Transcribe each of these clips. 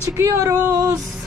Çıkıyoruz.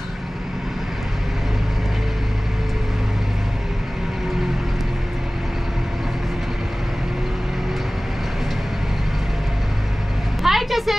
Herkese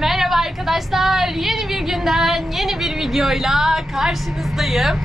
merhaba arkadaşlar. Yeni bir günden yeni bir videoyla karşınızdayım.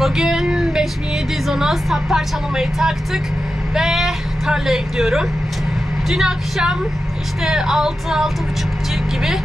Bugün 5710'a sap parçalamayı taktık ve tarlaya gidiyorum. Dün akşam işte 6-6.30 gibi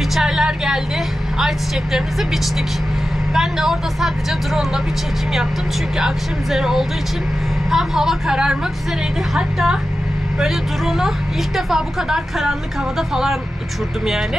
biçerler geldi. Ayçiçeklerimizi biçtik. Ben de orada sadece drone'la bir çekim yaptım. Çünkü akşam üzeri olduğu için hem hava kararmak üzereydi. Hatta böyle drone'u ilk defa bu kadar karanlık havada falan uçurdum yani.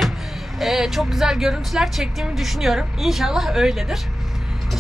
Ee, çok güzel görüntüler çektiğimi düşünüyorum. İnşallah öyledir.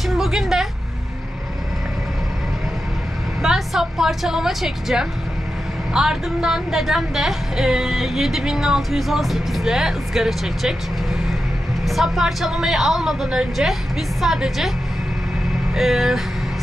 Şimdi bugün de ben sap parçalama çekeceğim. Ardından dedem de e, 7618 ile ızgara çekecek. Sap parçalamayı almadan önce biz sadece e,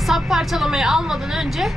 sap parçalamayı almadan önce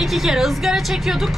iki kere ızgara çekiyorduk.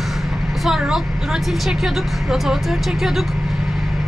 Sonra rot, rotil çekiyorduk, rotavatör çekiyorduk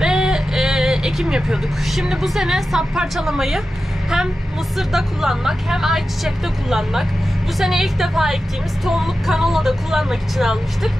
ve e, ekim yapıyorduk. Şimdi bu sene sap parçalamayı hem mısırda kullanmak hem ayçiçekte kullanmak. Bu sene ilk defa ektiğimiz tohumluk kanolada kullanmak için almıştık.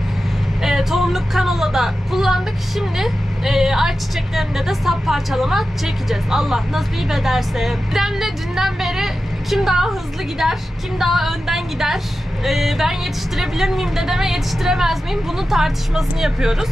E, tohumluk kanolada kullandık. Şimdi e, ayçiçeklerinde de sap parçalama çekeceğiz. Allah nasip ederse. Dedemle dünden beri kim daha hızlı gider, kim daha önden gider, e, ben yetiştirebilir miyim dedeme yetiştiremez miyim bunun tartışmasını yapıyoruz.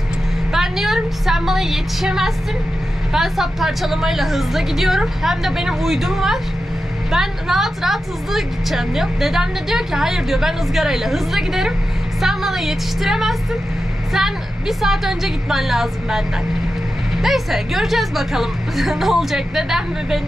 Ben diyorum ki sen bana yetişemezsin. Ben sap parçalamayla hızlı gidiyorum. Hem de benim uydum var. Ben rahat rahat hızlı gideceğim diyor. Dedem de diyor ki hayır diyor ben ızgarayla hızlı giderim. Sen bana yetiştiremezsin. Sen bir saat önce gitmen lazım benden. Neyse göreceğiz bakalım ne olacak. Dedem mi ben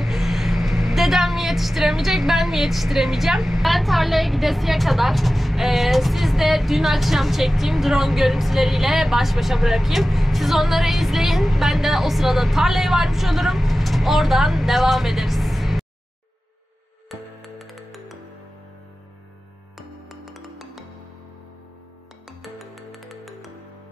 dedem mi yetiştiremeyecek ben mi yetiştiremeyeceğim. Ben tarlaya gidesiye kadar e, siz de dün akşam çektiğim drone görüntüleriyle baş başa bırakayım. Siz onları izleyin. Ben de o sırada tarlaya varmış olurum. Oradan devam ederiz.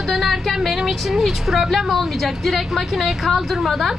Başlarda dönerken benim için hiç problem olmayacak. Direkt makineyi kaldırmadan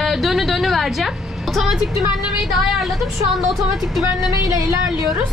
e, dönü dönü vereceğim. Otomatik dümenlemeyi de ayarladım. Şu anda otomatik dümenleme ile ilerliyoruz.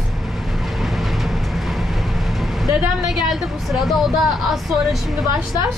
Dedem de geldi bu sırada. O da az sonra şimdi başlar.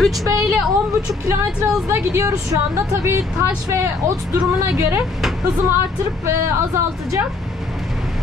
3B ile 10.5 kilometre hızla gidiyoruz şu anda. Tabii taş ve ot durumuna göre hızımı artırıp e, azaltacağım.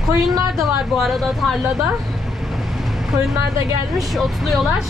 Koyunlar da var bu arada tarlada. Koyunlar da gelmiş, otluyorlar.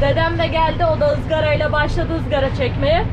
Dedem de geldi, o da ızgarayla başladı ızgara çekmeye.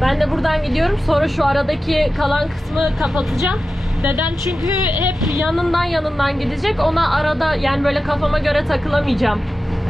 Ben de buradan gidiyorum. Sonra şu aradaki kalan kısmı kapatacağım. Dedem çünkü hep yanından yanından gidecek. Ona arada yani böyle kafama göre takılamayacağım.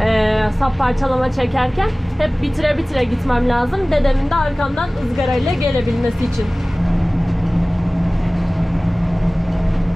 Ee, sap parçalama çekerken hep bitire bitire gitmem lazım. Dedemin de arkamdan ızgarayla gelebilmesi için.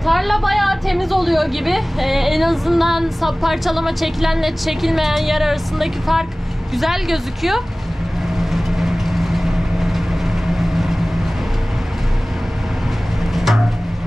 Tarla bayağı temiz oluyor gibi. Ee, en azından sap parçalama çekilenle çekilmeyen yer arasındaki fark güzel gözüküyor.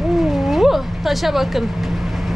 Uuu, taşa bakın.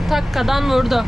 Takkadan vurdu.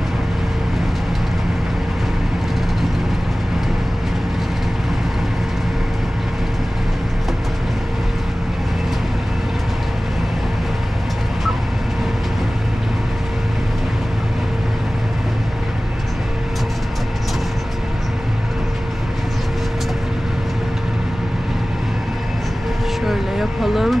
Şöyle yapalım.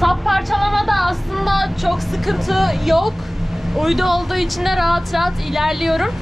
Sap parçalamada aslında çok sıkıntı yok. Uydu olduğu için de rahat rahat ilerliyorum.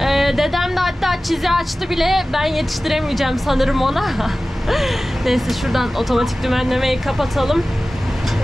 Ee, dedem de hatta çizi açtı bile ben yetiştiremeyeceğim sanırım ona. Neyse şuradan otomatik dümenlemeyi kapatalım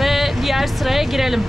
ve diğer sıraya girelim.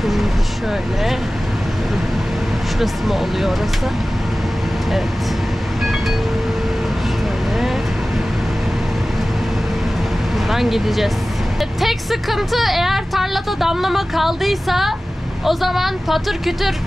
Şimdi şöyle şurası mı oluyor orası? Evet. Şöyle buradan gideceğiz. Tek sıkıntı eğer tarlada damlama kaldıysa o zaman patır kütür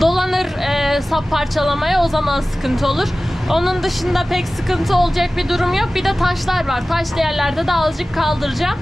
dolanır e, sap parçalamaya o zaman sıkıntı olur. Onun dışında pek sıkıntı olacak bir durum yok. Bir de taşlar var. Taş yerlerde de azıcık kaldıracağım.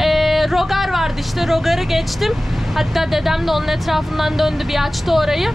E, rogar vardı işte rogarı geçtim. Hatta dedem de onun etrafından döndü bir açtı orayı.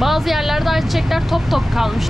Bazı yerlerde ayçiçekler top top kalmış.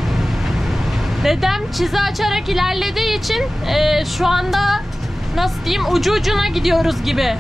Dedem çizi açarak ilerlediği için e, şu anda nasıl diyeyim ucu ucuna gidiyoruz gibi.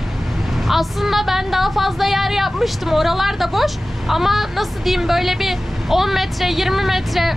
Aslında ben daha fazla yer yapmıştım. Oralar da boş. Ama nasıl diyeyim böyle bir 10 metre, 20 metre,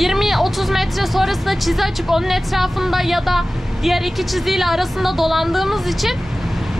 20-30 metre sonrasında çizi açıp onun etrafında ya da diğer iki çiziyle arasında dolandığımız için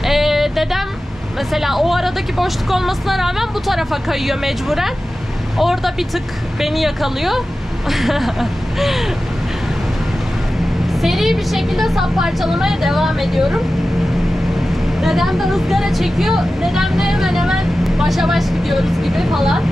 e, dedem mesela o aradaki boşluk olmasına rağmen bu tarafa kayıyor mecburen. Orada bir tık beni yakalıyor. Seri bir şekilde sap parçalamaya devam ediyorum. Dedem de ızgara çekiyor. Dedem de hemen hemen başa baş gidiyoruz gibi falan.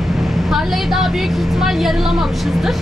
Tarlayı daha büyük ihtimal yarılamamışızdır.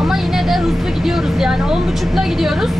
Ama yine de hızlı gidiyoruz yani. 10.30'la gidiyoruz.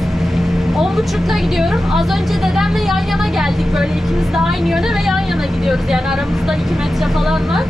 10.30'la gidiyorum. Az önce dedemle yan yana geldik. Böyle ikimiz de aynı yöne ve yan yana gidiyoruz. Yani aramızda 2 metre falan var.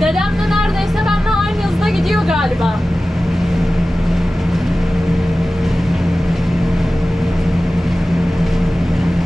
Dedem de neredeyse benimle aynı hızda gidiyor galiba.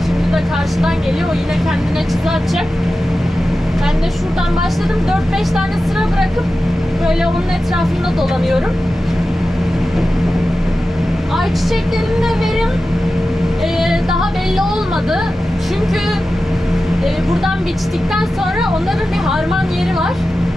Şimdi de karşıdan geliyor. O yine kendine çizi atacak. Ben de şuradan başladım. 4-5 tane sıra bırakıp böyle onun etrafında dolanıyorum. Ayçiçeklerinde verim e, daha belli olmadı. Çünkü e, buradan biçtikten sonra onların bir harman yeri var.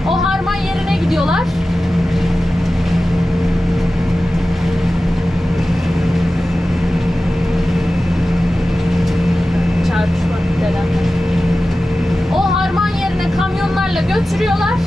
O harman yerine gidiyorlar. Çarpışma dedemle. götürüyorlar.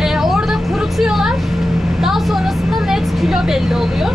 Ee, orada kurutuyorlar. Daha sonrasında net kilo belli oluyor.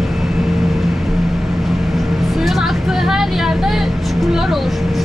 Suyun aktığı her yerde çukurlar oluşmuş.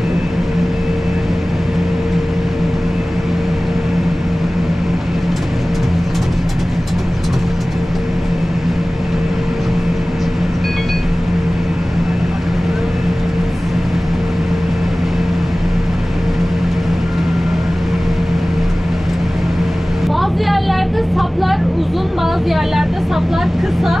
Bazı yerlerde saplar uzun, bazı yerlerde saplar kısa.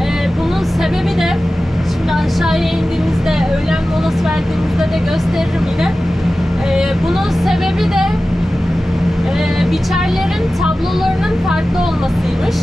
Ee, bunun sebebi de şimdi aşağıya indiğimizde, öğlen molası verdiğimizde de gösteririm yine. Ee, bunun sebebi de e, biçerlerin tablolarının farklı olmasıymış.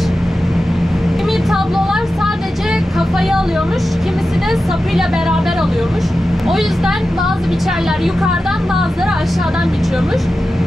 Kimi tablolar sadece kafayı alıyormuş, kimisi de sapıyla beraber alıyormuş. O yüzden bazı biçerler yukarıdan bazıları aşağıdan biçiyormuş.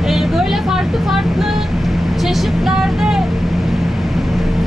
Ee, böyle farklı farklı çeşitlerde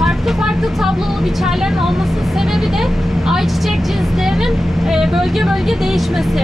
farklı farklı tablolu biçerlerin olmasının sebebi de ayçiçek cinslerinin e, bölge bölge değişmesi.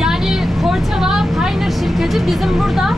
Yani Corteva Pioneer şirketi bizim burada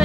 e,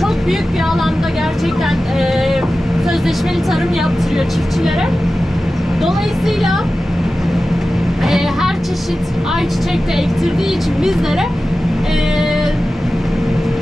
çok büyük bir alanda gerçekten e, sözleşmeli tarım yaptırıyor çiftçilere. Dolayısıyla her çeşit ayçiçek de ektirdiği için bizlere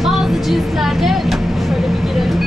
bazı cinslerde şöyle bir girelim.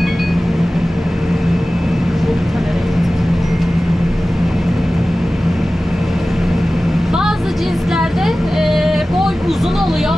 Bazı cinslerde e, boy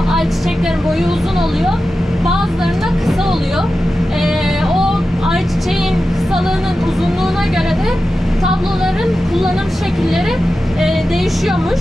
uzun oluyor. Ayçiçeklerin boyu uzun oluyor. Bazılarında kısa oluyor. E, o ayçiçeğin kısalığının uzunluğuna göre de tabloların kullanım şekilleri e, değişiyormuş.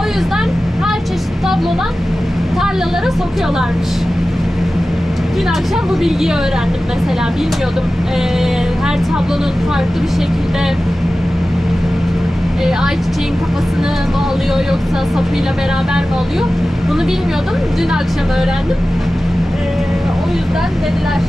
O yüzden her çeşit tablodan tarlalara sokuyorlarmış. Dün akşam bu bilgiyi öğrendim mesela. Bilmiyordum. E, her tablonun farklı bir şekilde e, ayçiçeğin kafasını mı alıyor yoksa sapıyla beraber mi alıyor? Bunu bilmiyordum. Dün akşam öğrendim. E, o yüzden dediler.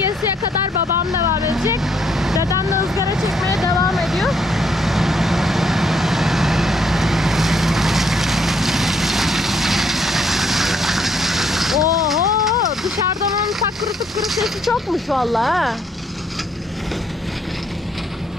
yasaya kadar babam devam edecek. Dedem de ızgara çizmeye devam ediyor. Oho! Dışarıdan onun tak kuru tık sesi çokmuş valla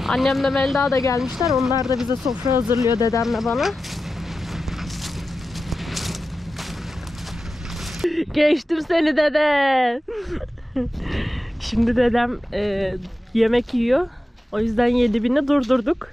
Annem de Melda da gelmişler. Onlar da bize sofra hazırlıyor dedemle bana. Geçtim seni dede. Şimdi dedem e, yemek yiyor. O yüzden yedi bini durdurduk.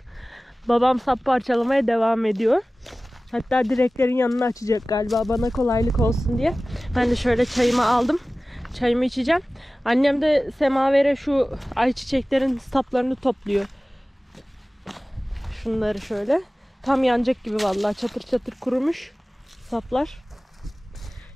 Babam sap parçalamaya devam ediyor. Hatta direklerin yanını açacak galiba bana kolaylık olsun diye. Ben de şöyle çayımı aldım. Çayımı içeceğim. Annem de semavere şu ayçiçeklerin saplarını topluyor. Şunları şöyle. Tam yanacak gibi vallahi çatır çatır kurumuş saplar.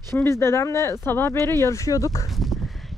Şimdi biz dedemle sabah beri yarışıyorduk.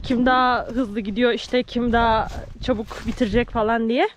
Kim daha hızlı gidiyor işte kim daha çabuk bitirecek falan diye.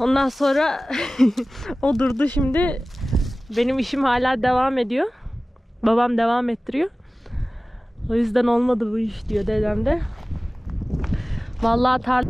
Ondan sonra o durdu şimdi. Benim işim hala devam ediyor. Babam devam ettiriyor. O yüzden olmadı bu iş diyor dedem de. Vallahi tar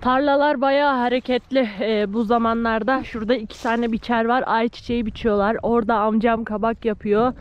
tarlalar bayağı hareketli e, bu zamanlarda. Şurada iki tane biçer var. Ayçiçeği biçiyorlar. Orada amcam kabak yapıyor.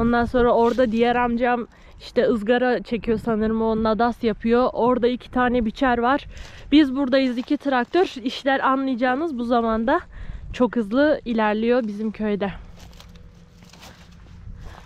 Ondan sonra orada diğer amcam işte ızgara çekiyor sanırım o nadas yapıyor. Orada iki tane biçer var. Biz buradayız iki traktör. İşler anlayacağınız bu zamanda çok hızlı ilerliyor bizim köyde.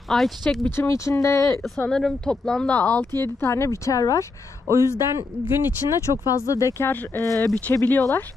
Ayçiçek biçimi içinde sanırım toplamda 6-7 tane biçer var. O yüzden gün içinde çok fazla deker e, biçebiliyorlar.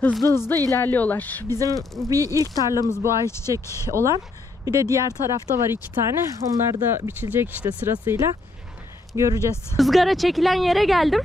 Hızlı hızlı ilerliyorlar. Bizim bir ilk tarlamız bu ayçiçek olan. Bir de diğer tarafta var iki tane. Onlar da biçilecek işte sırasıyla. Göreceğiz. Izgara çekilen yere geldim.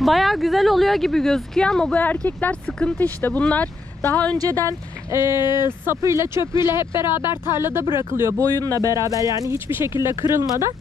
Baya güzel oluyor gibi gözüküyor ama bu erkekler sıkıntı işte. Bunlar daha önceden e, sapıyla çöpüyle hep beraber tarlada bırakılıyor. Boyunla beraber yani hiçbir şekilde kırılmadan.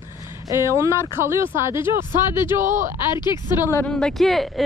E, onlar kalıyor sadece. Sadece o erkek sıralarındaki e,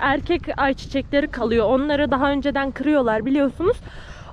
erkek ayçiçekleri kalıyor. Onları daha önceden kırıyorlar biliyorsunuz.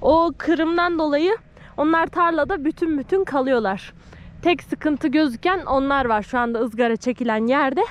O kırımdan dolayı onlar tarlada bütün bütün kalıyorlar. Tek sıkıntı gözüken onlar var şu anda ızgara çekilen yerde.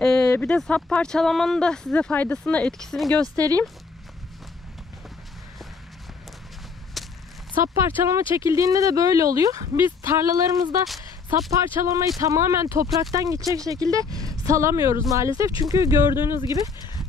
Ee, bir de sap parçalamanın da size faydasını, etkisini göstereyim. Sap parçalama çekildiğinde de böyle oluyor. Biz tarlalarımızda sap parçalamayı tamamen topraktan gidecek şekilde salamıyoruz maalesef. Çünkü gördüğünüz gibi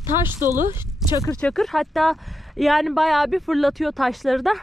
taş dolu, çakır çakır. Hatta yani bayağı bir fırlatıyor taşları da.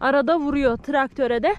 Arada vuruyor traktöre de.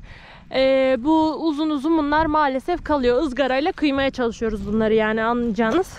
Ee, bu uzun uzun bunlar maalesef kalıyor. Izgarayla kıymaya çalışıyoruz bunları yani anlayacağınız.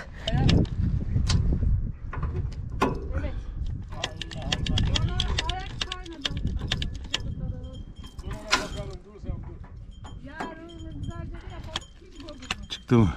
Çıktı mı?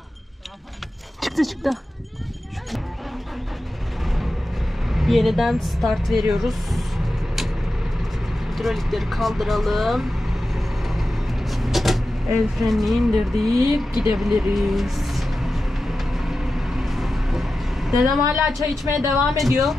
Çıktı çıktı. Yeniden start veriyoruz. Hidrolikleri kaldıralım. El frenini indirdik. Gidebiliriz. Dedem hala çay içmeye devam ediyor.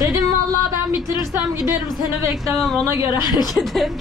Dedim vallahi ben bitirirsem giderim seni beklemem ona göre hareket et.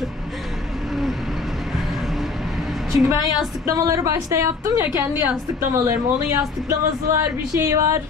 Çünkü ben yastıklamaları başta yaptım ya kendi yastıklamalarımı. Onun yastıklaması var, bir şey var.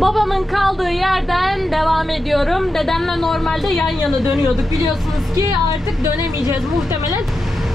Babamın kaldığı yerden devam ediyorum. Dedemle normalde yan yana dönüyorduk. Biliyorsunuz ki artık dönemeyeceğiz muhtemelen.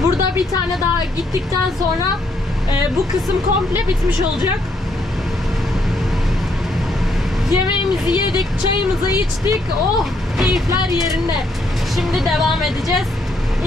Burada bir tane daha gittikten sonra e, bu kısım komple bitmiş olacak. Yemeğimizi yedik, çayımızı içtik. Oh, keyifler yerinde. Şimdi devam edeceğiz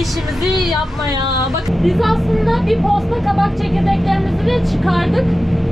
işimizi yapmaya. Bak biz aslında bir posta kabak çekirdeklerimizi de çıkardık.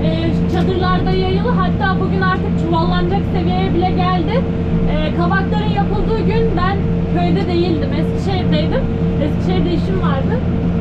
Ee, çadırlarda yayılı. Hatta bugün artık çuvallanacak seviyeye bile geldi. Ee, kabakların yapıldığı gün ben köyde değildim. Eskişehir'deydim. Eskişehir'de işim vardı.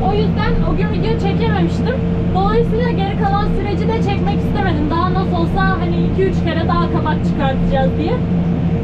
O yüzden o gün video çekememiştim. Dolayısıyla geri kalan süreci de çekmek istemedim. Daha nasıl olsa hani 2-3 kere daha kabak çıkartacağız diye.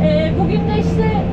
Ee, bugün de işte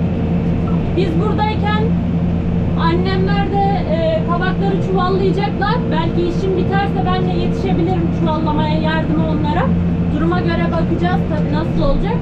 biz buradayken Annemler de e, kabakları çuvallayacaklar. Belki işim biterse ben de yetişebilirim çuvallamaya, yardıma onlara. Duruma göre bakacağız tabii nasıl olacak.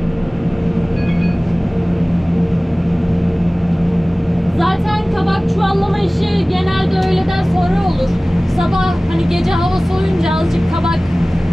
Zaten kabak çuvallama işi genelde öğleden sonra olur. Sabah hani gece hava soğuyunca azıcık kabak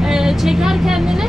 e, çeker kendini.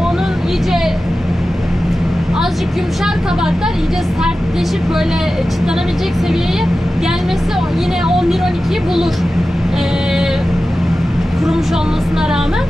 Onun iyice azıcık yumuşar kabaklar iyice sertleşip böyle çıtlanabilecek seviyeye gelmesi yine 11-12'yi bulur. Ee, kurumuş olmasına rağmen.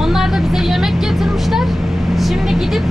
Onlar da bize yemek getirmişler. Şimdi gidip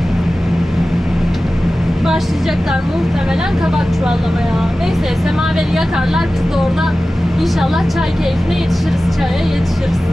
başlayacaklar muhtemelen kabak çuvallamaya. Neyse semaveri yakarlar biz de orada inşallah çay keyfine yetişiriz. Çaya yetişiriz.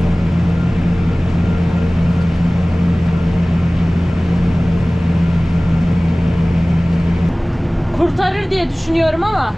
Diye düşünüyorum ama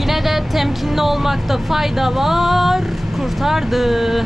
yine de temkinli olmakta fayda var. Kurtardı.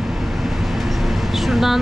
Şuradan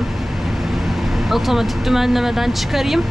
otomatik dümenlemeden çıkarayım.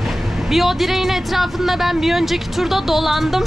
Bir o direğin etrafında ben bir önceki turda dolandım.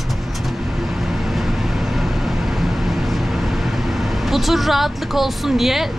Bu tur rahatlık olsun diye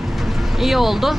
iyi oldu.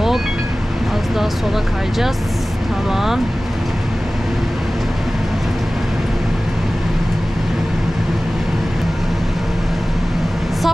Hop. Az daha sola kayacağız. Tamam.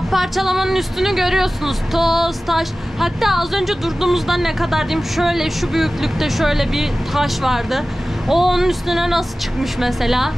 Sap parçalamanın üstünü görüyorsunuz. Toz, taş. Hatta az önce durduğumuzda ne kadar diyeyim şöyle şu büyüklükte şöyle bir taş vardı. O onun üstüne nasıl çıkmış mesela?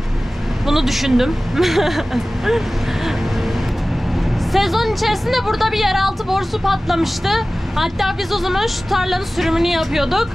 Bunu düşündüm. Sezon içerisinde burada bir yeraltı borusu patlamıştı. Hatta biz o zaman şu tarlanın sürümünü yapıyorduk.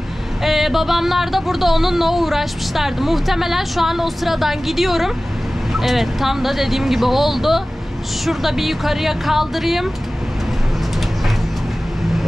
Ee, babamlar da burada onunla uğraşmışlardı. Muhtemelen şu an o sıradan gidiyorum. Evet tam da dediğim gibi oldu. Şurada bir yukarıya kaldırayım.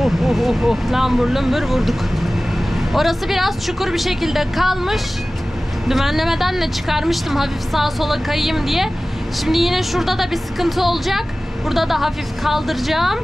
Uh, uh, uh, uh. Lambur lumbur vurduk. Orası biraz çukur bir şekilde kalmış. Dümenlemeden de çıkarmıştım hafif sağa sola kayayım diye. Şimdi yine şurada da bir sıkıntı olacak. Burada da hafif kaldıracağım.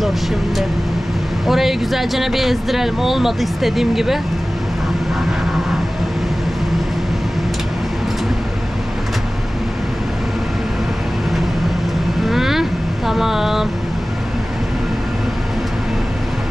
Dur şimdi. Orayı güzelce bir ezdirelim. Olmadı istediğim gibi. Tamam.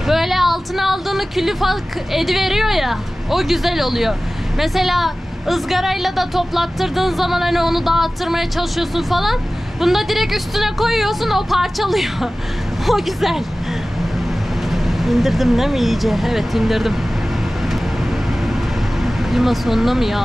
Böyle altına aldığını külüf ediveriyor ya. O güzel oluyor. Mesela ızgarayla da toplattırdığın zaman hani onu dağıttırmaya çalışıyorsun falan. Bunda direkt üstüne koyuyorsun o parçalıyor. o güzel. İndirdim değil mi iyice? Evet indirdim. Klima sonunda mı ya?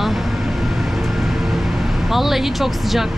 Vallahi çok sıcak.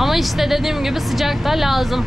Ama işte dediğim gibi sıcak da lazım.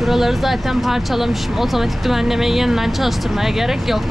Buraları zaten parçalamışım. Otomatik düzenlemeyi yeniden çalıştırmaya gerek yok.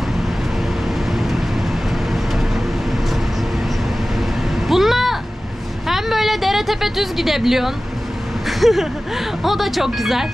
Bununla hem böyle düz gidebiliyorsun. o da çok güzel.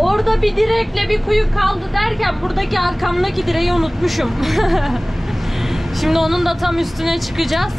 Orada bir direkle bir kuyu kaldı derken buradaki arkamdaki direği unutmuşum. Şimdi onun da tam üstüne çıkacağız.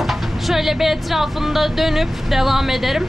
Şöyle bir etrafında dönüp devam ederim.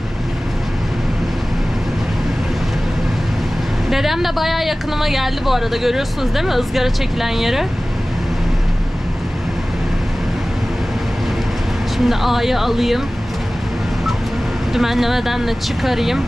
Dedem de bayağı yakınıma geldi bu arada görüyorsunuz değil mi ızgara çekilen yeri. Şimdi A'yı alayım. Dümenlemeden de çıkarayım.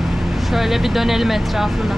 Şöyle bir dönelim etrafında.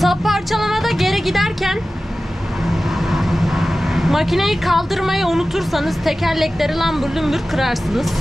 Sap parçalamada geri giderken makineyi kaldırmayı unutursanız tekerlekleri lambur lumbur kırarsınız.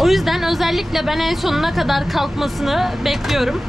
O yüzden özellikle ben en sonuna kadar kalkmasını bekliyorum.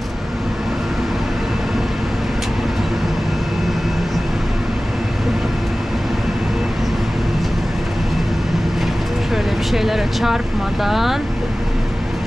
Şöyle bir şeylere çarpmadan.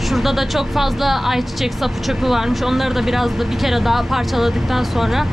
Şurada da çok fazla ayçiçek sapı çöpü varmış. Onları da biraz da bir kere daha parçaladıktan sonra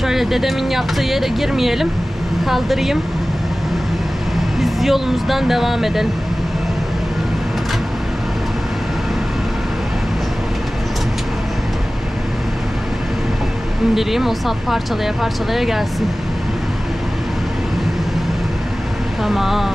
şöyle dedemin yaptığı yere girmeyelim. Kaldırayım. Biz yolumuzdan devam edelim. İndireyim o sap parçalaya parçalaya gelsin. Tamam.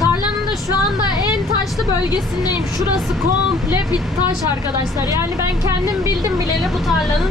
Tarlanın da şu anda en taşlı bölgesindeyim. Şurası komple bir taş arkadaşlar. Yani ben kendim bildim bileli bu tarlanın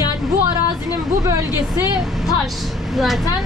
yani bu arazinin bu bölgesi taş zaten.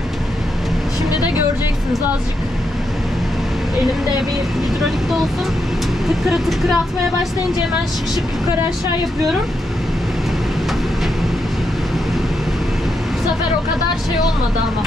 Şimdi de göreceksiniz azıcık elimde bir hidrolik de olsun. Tıkkırı tıkkırı atmaya başlayınca hemen şık şık yukarı aşağı yapıyorum. Bu sefer o kadar şey olmadı ama.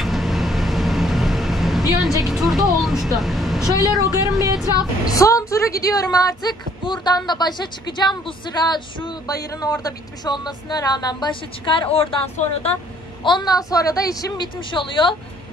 Bir önceki turda olmuştu. Şöyle rogarın bir etraf. Son turu gidiyorum artık. Buradan da başa çıkacağım. Bu sıra şu bayırın orada bitmiş olmasına rağmen başa çıkar. Oradan sonra da ondan sonra da işim bitmiş oluyor.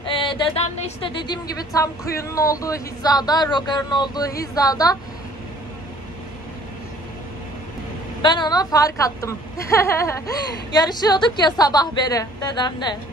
Ee, dedem de işte dediğim gibi tam kuyunun olduğu hizada, rogarın olduğu hizada. Ben ona fark attım. Yarışıyorduk ya sabah beri dedemle.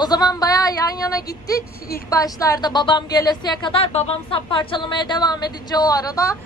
O zaman bayağı yan yana gittik. İlk başlarda babam gelesiye kadar babam sap parçalamaya devam edince o arada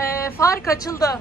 e, fark açıldı.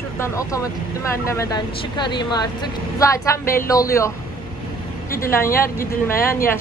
Şuradan otomatik dümenlemeden çıkarayım artık. Zaten belli oluyor. Gidilen yer gidilmeyen yer.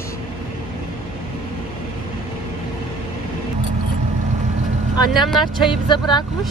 Annemler çayı bize bırakmış.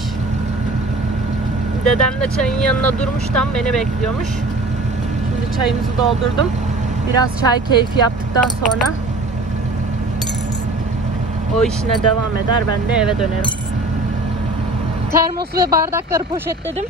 Dedem de çayın yanına durmuş tam beni bekliyormuş. Şimdi çayımızı doldurdum. Biraz çay keyfi yaptıktan sonra o işine devam eder. Ben de eve dönerim. Termos ve bardakları poşetledim.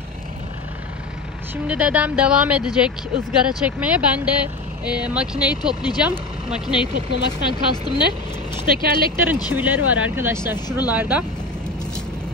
Şimdi dedem devam edecek ızgara çekmeye. Ben de e, makineyi toplayacağım. Makineyi toplamaktan kastım ne? Şu tekerleklerin çivileri var arkadaşlar şuralarda.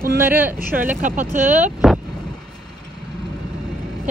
Bunları şöyle kapatıp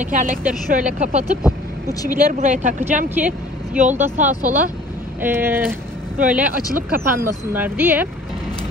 tekerlekleri şöyle kapatıp bu çivileri buraya takacağım ki yolda sağa sola e, böyle açılıp kapanmasınlar diye.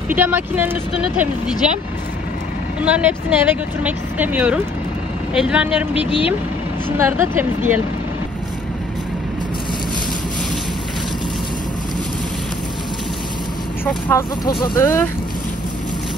Bir de makinenin üstünü temizleyeceğim. Bunların hepsini eve götürmek istemiyorum. Eldivenlerimi bir giyeyim. Şunları da temizleyelim. Çok fazla tozadı.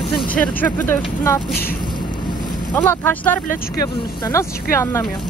Bütün içeri çöpü de üstüne atmış. Valla taşlar bile çıkıyor bunun üstüne. Nasıl çıkıyor anlamıyorum.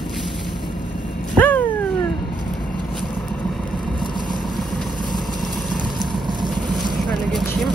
Şöyle geçeyim.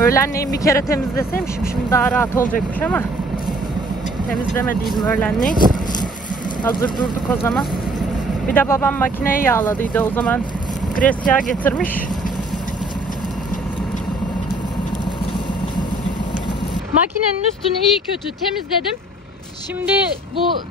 Öğlenleyin bir kere temizleseymişim şimdi daha rahat olacakmış ama temizlemediydim öğlenleyin. Hazır durduk o zaman. Bir de babam makineyi yağladıydı o zaman. Gres yağ getirmiş. Makinenin üstünü iyi kötü temizledim. Şimdi bu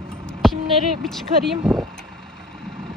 pimleri bir çıkarayım.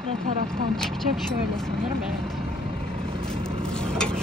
Ne taraftan çıkacak? Şöyle sanırım evet.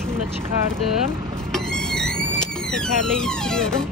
Şunu da çıkardım. Tekerleği ittiriyorum.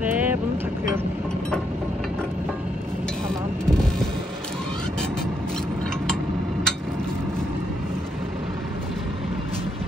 Ve bunu takıyorum. Tamam.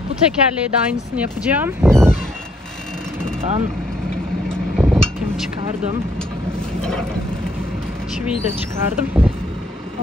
Bu tekerleğe de aynısını yapacağım. Buradan çıkardım. Çiviyi de çıkardım.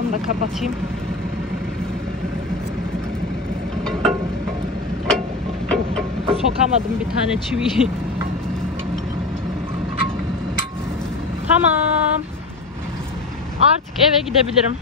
Onu da kapatayım. Sokamadım bir tane çiviyi. Tamam. Artık eve gidebilirim.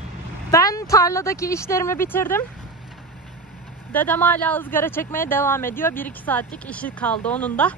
Ben tarladaki işlerimi bitirdim. Dedem hala ızgara çekmeye devam ediyor. 1-2 saatlik işi kaldı onun da.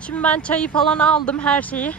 Şimdi ben çayı falan aldım her şeyi.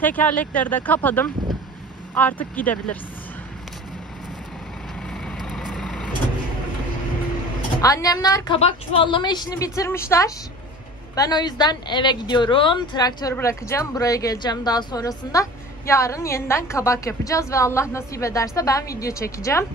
Tekerlekleri de kapadım. Artık gidebiliriz. Annemler kabak çuvallama işini bitirmişler. Ben o yüzden eve gidiyorum. Traktörü bırakacağım. Buraya geleceğim daha sonrasında. Yarın yeniden kabak yapacağız ve Allah nasip ederse ben video çekeceğim.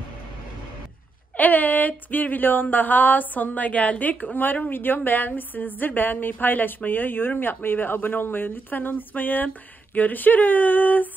Evet, bir vlogun daha sonuna geldik. Umarım videomu beğenmişsinizdir. Beğenmeyi, paylaşmayı, yorum yapmayı ve abone olmayı lütfen unutmayın. Görüşürüz.